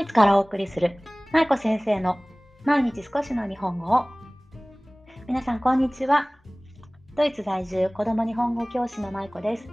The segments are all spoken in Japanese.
イツからお送りする、舞子先生の毎日少しの日本語を。皆さん、こんにちは。ドイツ在住子供日本語教師の舞子です。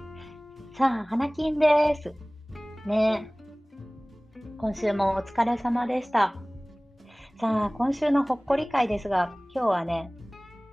さあ、花金です。ね今週もお疲れ様でした。さあ、今週のほっこり会ですが、今日はね、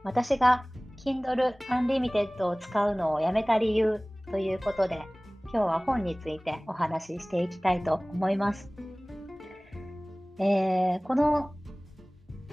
私が Kindle Unlimited を使うのをやめた理由ということで、今日は本についてお話ししていきたいと思います。えー、この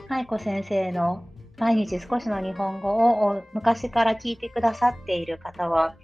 愛子先生の毎日少しの日本語を昔から聞いてくださっている方は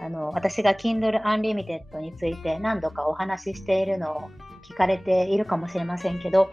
あの私が Kindle Unlimited について何度かお話ししているのを聞かれているかもしれませんけど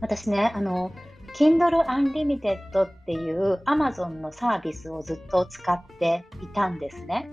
私ねあの Kindle Unlimited っていう Amazon のサービスをずっと使っていたんですね。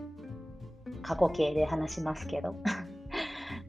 過去形で話しますけど。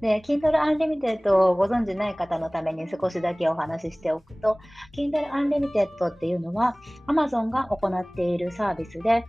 で、Kindle Unlimited をご存知ない方のために少しだけお話ししておくと、Kindle Unlimited っていうのは Amazon が行っているサービスで、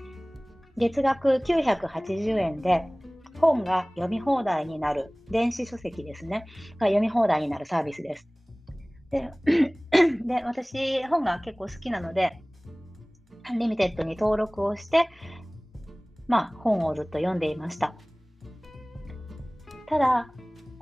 月額980円で本が読み放題になる、電子書籍ですね、が読み放題になるサービスです。で、で私、本が結構好きなので、Unlimited に登録をして、まあ、本をずっと読んでいました。ただ、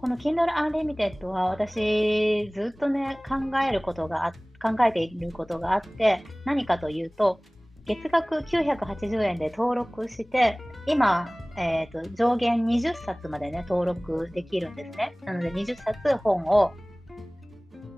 この Kindle Unlimited は私ずっとね考えることが考えていることがあって何かというと月額980円で登録して今、えーと、上限20冊までね登録できるんですね。なので20冊本を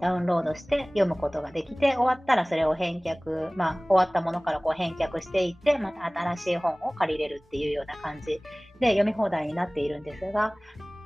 ダウンロードして読むことができて終わったらそれを返却、まあ、終わったものからこう返却していってまた新しい本を借りれるっていうような感じで読み放題になっているんですが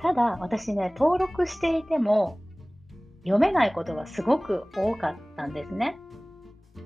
ただ私ね登録していても読めないことがすごく多かったんですね。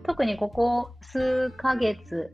特にここ数ヶ月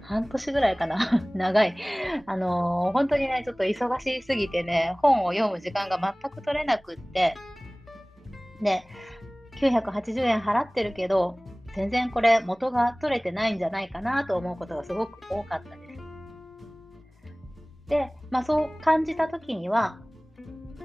半年ぐらいかな。長い。あのー、本当にねちょっと忙しすぎてね本を読む時間が全く取れなくって。で980円払ってるけど全然これ元が取れてないんじゃないかなと思うことがすごく多かった。で、まあ、そう感じた時には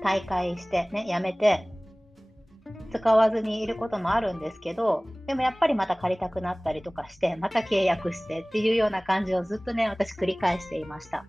大会してねやめて使わずにいることもあるんですけどでもやっぱりまた借りたくなったりとかしてまた契約してっていうような感じをずっとね私繰り返していました。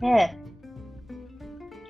で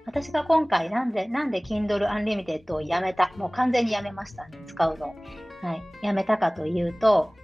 私が今回なんでなんで Kindle Unlimited をやめたもう完全にやめましたね使うの、はい、やめたかというと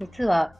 実は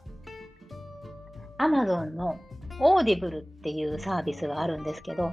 Amazon の Audible っていうサービスがあるんですけど、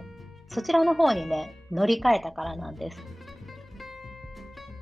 そちらの方にね、乗り換えたからなんです。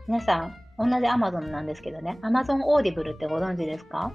皆さん、同じ Amazon なんですけどね、Amazon Audible ってご存知ですか？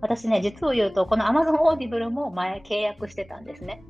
私ね、実を言うと、この Amazon Audible も前契約してたんですね。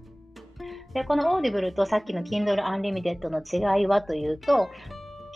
で、この Audible とさっきの Kindle Unlimited の違いはというと、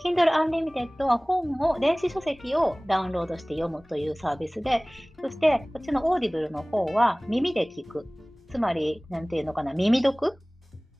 Kindle Unlimited は本を、電子書籍をダウンロードして読むというサービスで、そしてこっちの Audible の方は耳で聞く。つまり、なんていうのかな、耳読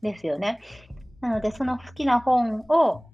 ですよね。なので、その好きな本を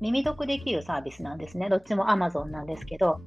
耳読できるサービスなんですね。どっちも Amazon なんですけど、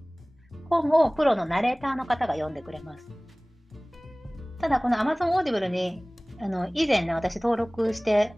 本をプロのナレーターの方が読んでくれます。ただ、この Amazon Audible にあの以前ね、私登録して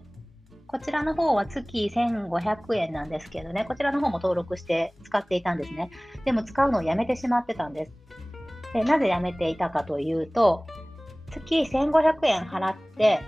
こちらの方は月1500円なんですけどね、こちらの方も登録して使っていたんですね。でも使うのをやめてしまってたんです。でなぜやめていたかというと、月1500円払って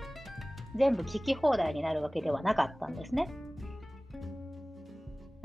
全部聞き放題になるわけではなかったんですね。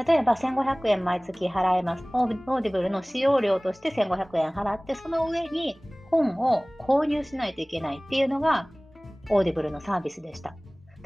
例えば1500円毎月払えます。 Audible の使用料として1500円払って、その上に本を購入しないといけないっていうのが Audible のサービスでした。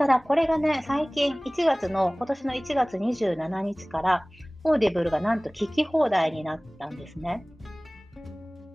ただこれがね、最近1月の、今年の1月27日から、 Audible がなんと聞き放題になったんですね。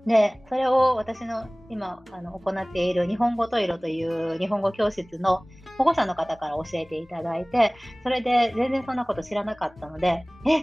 で、それを私の今あの行っている日本語トイロという日本語教室の保護者の方から教えていただいて、それで全然そんなこと知らなかったので、え、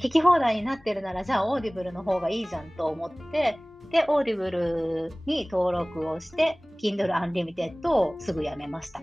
聞き放題になってるならじゃあオーディブルの方がいいじゃんと思って、で、オーディブルに登録をして、Kindle Unlimited をすぐやめました。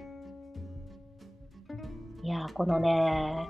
いやこのね、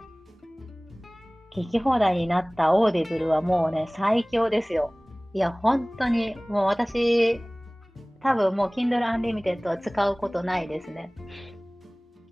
聞き放題になったオーディブルはもうね、最強ですよ。いや、本当に、もう私、多分もう Kindle Unlimited は使うことないですね。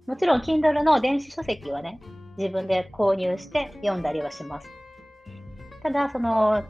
もちろん Kindle の電子書籍はね、自分で購入して読んだりはします。ただ、その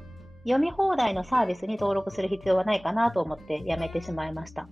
読み放題のサービスに登録する必要はないかなと思ってやめてしまいました。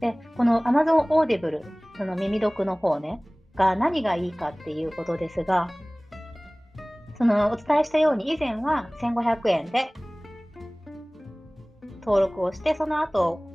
で、この Amazon Audible、その耳読の方ね、が何がいいかっていうことですが、そのお伝えしたように以前は1500円で登録をして、その後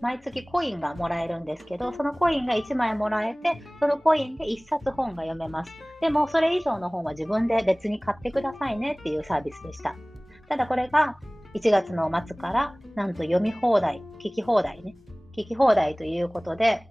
毎月コインがもらえるんですけど、そのコインが1枚もらえて、そのコインで1冊本が読めます。でも、それ以上の本は自分で別に買ってくださいねっていうサービスでした。ただこれが1月の末からなんと読み放題、聞き放題ね。聞き放題ということで、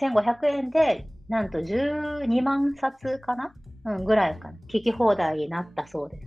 1500円でなんと12万冊かな？うん、ぐらいかな。聞き放題になったそうで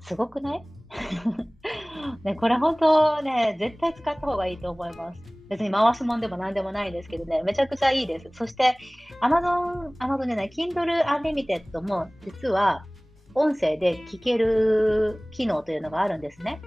す。すごくない？ね、これ本当ね、絶対使った方がいいと思います。別に回すもんでも何でもないですけどね、めちゃくちゃいいです。そして、Amazon、Amazon じゃない、Kindle Unlimited も実は音声で聞ける機能というのがあるんですね。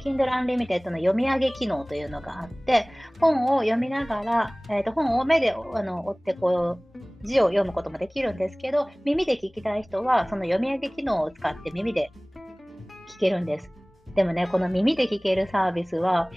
Kindle Unlimited の読み上げ機能というのがあって、本を読みながら、えー、と本を目であの追ってこう字を読むこともできるんですけど、耳で聞きたい人は、その読み上げ機能を使って耳で聞けるんです。でもね、この耳で聞けるサービスは、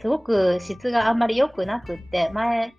すごく質があんまり良くなくって、前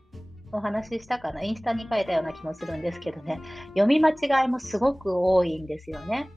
お話ししたかな、インスタに書いたような気もするんですけどね、読み間違いもすごく多いんですよね。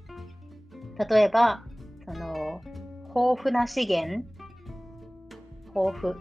例えば、その豊富な資源、豊富、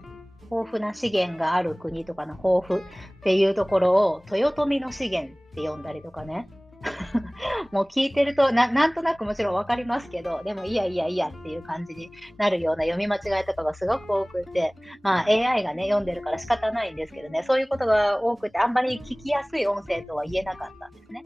豊富な資源がある国とかの豊富っていうところを豊臣の資源って呼んだりとかね。もう聞いてるとな、なんとなくもちろん分かりますけど、でもいやいやいやっていう感じになるような読み間違いとかがすごく多くて、まあ AI がね、読んでるから仕方ないんですけどね、そういうことが多くて、あんまり聞きやすい音声とは言えなかったんですね。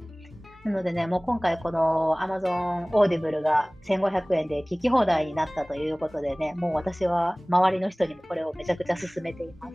なのでね、もう今回この Amazon Audible が1500円で聞き放題になったということでね、もう私は周りの人にもこれをめちゃくちゃ勧めています。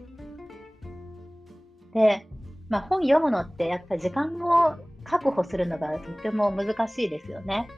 で、まあ、本読むのってやっぱり時間を確保するのがとっても難しいですよね。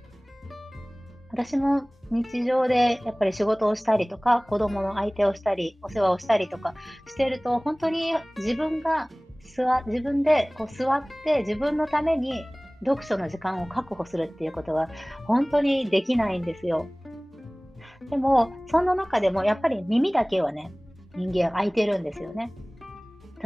私も日常でやっぱり仕事をしたりとか子供の相手をしたりお世話をしたりとかしてると本当に自分が座自分でこう座って自分のために読書の時間を確保するっていうことは本当にできないんですよ。でもそんな中でもやっぱり耳だけはね人間空いてるんですよね。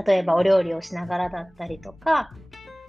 例えばお料理をしながらだったりとか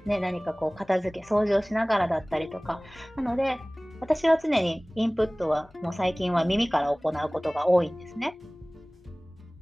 ね、何かこう片付け、掃除をしながらだったりとか。なので、私は常にインプットはもう最近は耳から行うことが多いんですね。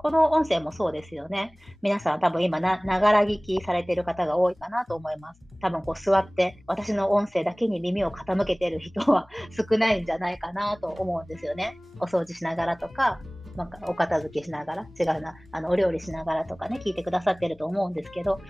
この音声もそうですよね。皆さん多分今な、がら聞きされてる方が多いかなと思います。多分こう座って私の音声だけに耳を傾けてる人は 少ないんじゃないかなと思うんですよね。お掃除しながらとか、なんかお片付けしながら、違うな、あのお料理しながらとかね、聞いてくださってると思うんですけど、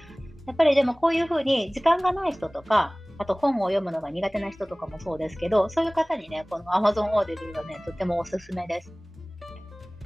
やっぱりでもこういうふうに時間がない人とか、あと本を読むのが苦手な人とかもそうですけど、そういう方にね、この Amazon Audible はね、とってもおすすめです。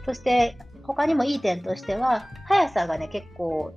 そして他にもいい点としては、速さがね、結構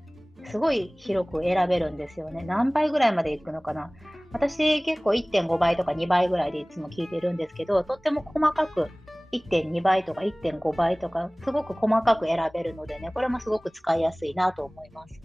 すごい広く選べるんですよね。何倍ぐらいまでいくのかな。私結構1.5倍とか2倍ぐらいでいつも聞いてるんですけど、とっても細かく1.2倍とか1.5倍とか、すごく細かく選べるのでね、これもすごく使いやすいなと思います。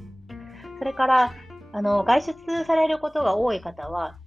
それから、あの外出されることが多い方は、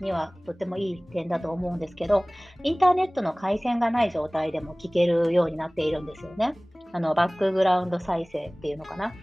にはとってもいい点だと思うんですけど、インターネットの回線がない状態でも聞けるようになっているんですよね。あのバックグラウンド再生っていうのかな。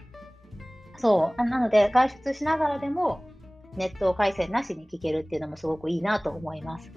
そう。なので、外出しながらでもネット回線なしに聞けるっていうのもすごくいいなと思います。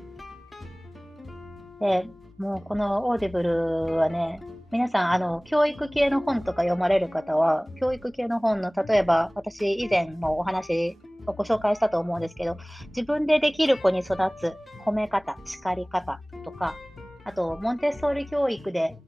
で、もうこのオーディブルはね、皆さん、あの、教育系の本とか読まれる方は、教育系の本の、例えば、私以前もお話をご紹介したと思うんですけど、自分でできる子に育つ褒め方、叱り方とか、あと、モンテッソーリ教育で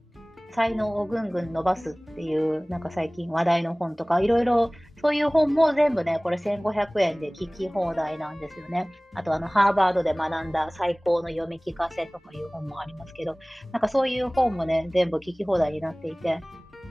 才能をぐんぐん伸ばすっていう、なんか最近話題の本とか、いろいろ、そういう本も全部ね、これ1500円で聞き放題なんですよね。あと、あの、ハーバードで学んだ最高の読み聞かせとかいう本もありますけど、なんかそういう本もね、全部聞き放題になっていて、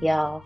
いや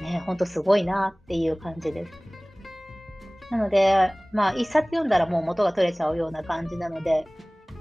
ー、ね、ほんとすごいなっていう感じです。なので、まあ、一冊読んだらもう元が取れちゃうような感じなので、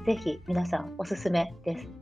ぜひ皆さんおすすめです。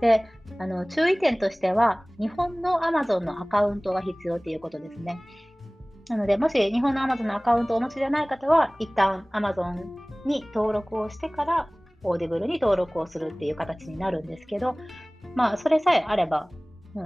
で、あの注意点としては、日本の Amazon のアカウントが必要ということですね。なので、もし日本の Amazon のアカウントをお持ちでない方は、一旦 Amazon に登録をしてから、オーディブルに登録をするっていう形になるんですけど、まあ、それさえあれば、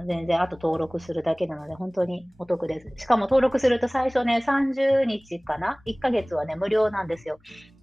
全然あと登録するだけなので、本当にお得です。しかも登録すると最初ね、30日かな ?1 ヶ月はね、無料なんですよ。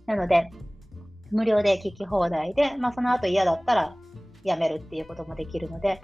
なので、無料で聞き放題で、まあ、その後嫌だったらやめるっていうこともできるので、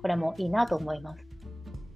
これもいいなと思います。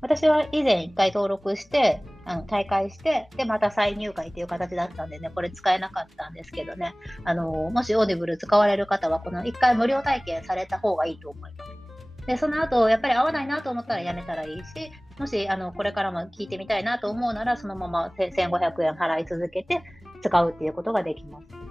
私は以前1回登録して、あの退会して、で、また再入会っていう形だったんでね、これ使えなかったんですけどね、あのもしオーディブル使われる方は、この1回無料体験された方がいいと思います。で、その後、やっぱり合わないなと思ったらやめたらいいし、もし、あの、これからも聞いてみたいなと思うなら、そのまま1500円払い続けて使うっていうことができます。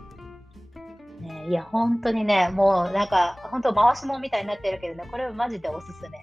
ね、いや、本当にね、もうなんか、本当回しもんみたいになってるけどね、これはマジでおすすめ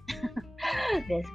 です。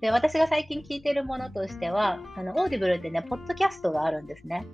で、私が最近聞いてるものとしては、あの、オーディブルってね、ポッドキャストがあるんですね。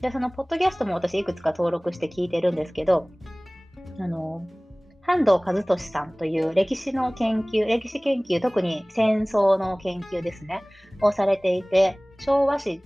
で、そのポッドキャストも私いくつか登録して聞いてるんですけど、あの、半藤一利さんという歴史の研究、歴史研究、特に戦争の研究ですね、をされていて、昭和史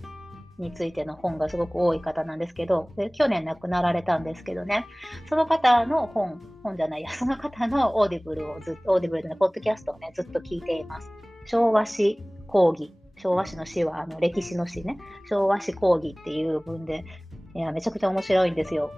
についての本がすごく多い方なんですけど、で去年亡くなられたんですけどね、その方の本、本じゃないや、その方のオーディブルをずっと、オーディブルでのポッドキャストをね、ずっと聞いています。昭和史講義。昭和史の史はあの歴史の史ね。昭和史講義っていう文で、いや、めちゃくちゃ面白いんですよ。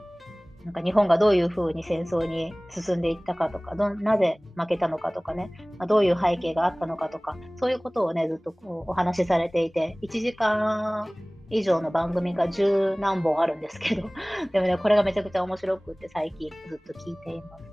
なんか日本がどういうふうに戦争に進んでいったかとか、どなぜ負けたのかとかね、まあ、どういう背景があったのかとか、そういうことをね、ずっとこうお話しされていて、1時間以上の番組が十何本あるんですけど、でもね、これがめちゃくちゃ面白くって最近ずっと聞いています。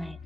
はい。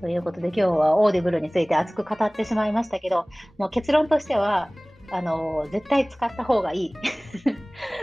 ということで今日はオーディブルについて熱く語ってしまいましたけど、もう結論としては、あの絶対使った方がいい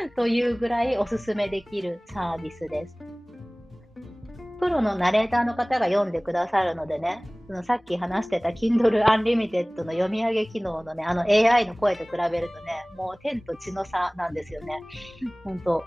というぐらいおすすめできるサービスです。プロのナレーターの方が読んでくださるのでね、そのさっき話してた Kindle Unlimited の読み上げ機能のね、あの AI の声と比べるとね、もう天と地の差なんですよね。本当。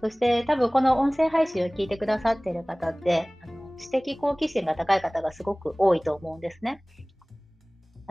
そして多分この音声配信を聞いてくださっている方って、あの知的好奇心が高い方がすごく多いと思うんですね。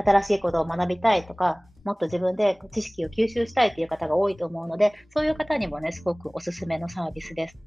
新しいことを学びたいとか、もっと自分で知識を吸収したいという方が多いと思うので、そういう方にもね、すごくおすすめのサービスです。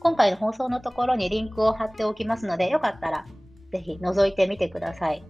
今回の放送のところにリンクを貼っておきますので、よかったらぜひ覗いてみてください。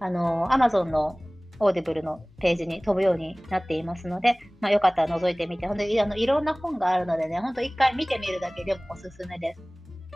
あの、Amazon のオーディブルのページに飛ぶようになっていますので、まあ、よかったら覗いてみて、本当にあのいろんな本があるのでね、本当一回見てみるだけでもおすすめです。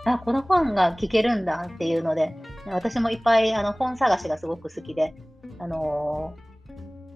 あ、この本が聞けるんだっていうので、私もいっぱいあの本探しがすごく好きで、あの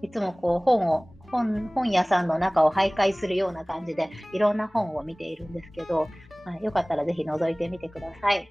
ー、いつもこう本を本本屋さんの中を徘徊するような感じでいろんな本を見ているんですけど、はい、よかったらぜひ覗いてみてください。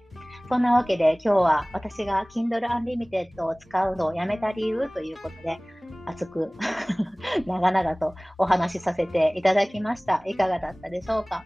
そんなわけで今日は私が Kindle Unlimited を使うのをやめた理由ということで熱く 長々とお話しさせていただきました。いかがだったでしょうか？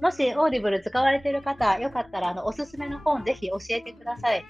もしオーディブル使われている方、よかったらあのおすすめの本ぜひ教えてください。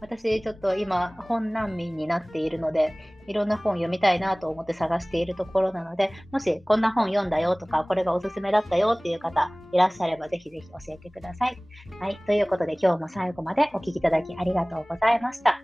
私ちょっと今本難民になっているのでいろんな本読みたいなと思って探しているところなのでもしこんな本読んだよとかこれがおすすめだったよっていう方いらっしゃればぜひぜひ教えてください。はい。ということで今日も最後までお聴きいただきありがとうございました。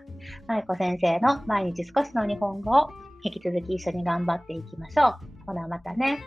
まいこ先生の毎日少しの日本語を引き続き一緒に頑張っていきましょう。ほなまたね。